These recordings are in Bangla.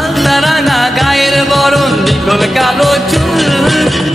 আলতারাঙা গায়ের বরণ দীঘল কালো চুল।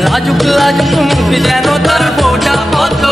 লাজুক লাজুক মুখ যেন তার ফোটা পদ্ম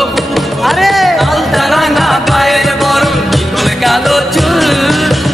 আরে! আলতারাঙা গায়ের বরণ দীঘল কালো চুল।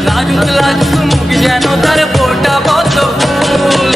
লাজুক লাজুক মুখ যেন তার ফোটা পদ্ম ফুল।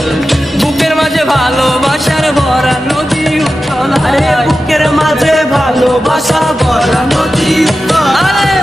বুকের মাঝে ভালোবাসার ভরা নদী উত্তল আরে বুকের মাঝে ভালোবাসা ভরা নদী আরে!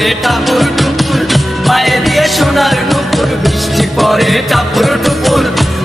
পরে টাপুর টুপুর পায়ে দিয়ে সোনার নুপুর, বৃষ্টি পরে টাপুর টুপুর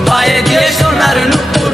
পায়ে দিয়ে সোনার নুপুর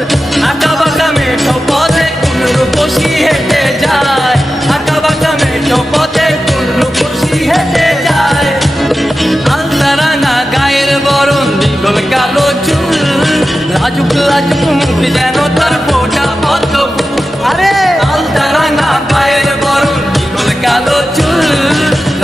আঁকা বাঁকা মেঠো পথে কোন রূপসী হেঁটে যায়। আঁকা বাঁকা মেঠো পথে কোন রূপসী হেঁটে যায়। আলতারাঙা গায়ের বরণ দীঘল কালো চুল। লাজুক লাজুক মুখ যেন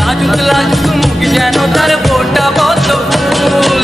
লাজুক লাজুক মুখ যেন তার ফোটা পদ্ম ফুল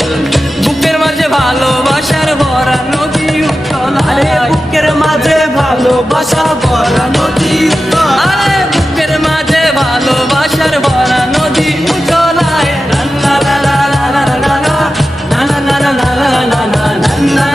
বুকের মাঝে ভালোবাসার ভরা নদী উত্তল আরে বুকের মাঝে ভালোবাসা ভরা নদী আরে বুকের মাঝে ভালোবাসার ভরা নদী উতলায় লা লা লা লা লা লা লা লা। লা লা লা লা লা লা লা লা। লা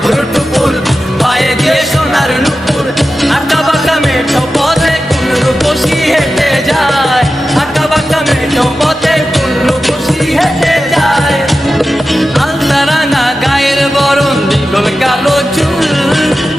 পরে টাপুর পায়ে দিয়ে সোনার নুপুর। আঁকা বাঁকা মেঠো পথে কোন রূপসী হেঁটে যায়। আঁকা বাঁকা মেঠো পথে কোন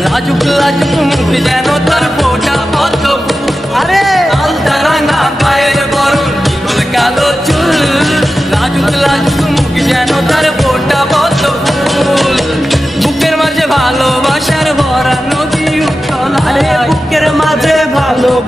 লাজুক লাজুক মুখ যেন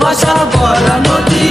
ভালোবাসা বলা নদী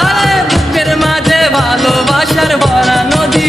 আরে বুকের মাঝে ভালোবাসার বলা নদী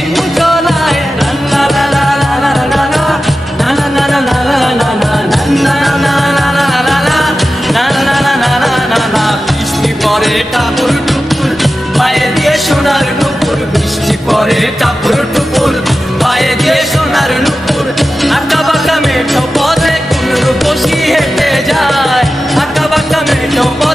বৃষ্টি পরে টাপুর টুকুর পায়ে দিয়ে সোনার টুকুর বৃষ্টি পরে টাপুর টুপুর